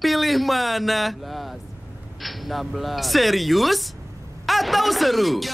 Pilih mana? 16 Serius? Atau seru?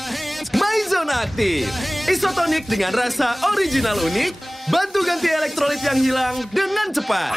Maizona Aktif. Isotonik dengan rasa original unik, bantu ganti elektrolit yang hilang dengan cepat.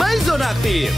Maizona Aktif.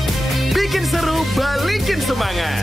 Bikin seru, balikin semangat.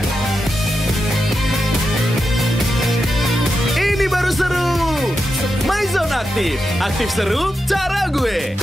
Ini baru seru. Maizona Aktif. Aktif seru, cara gue.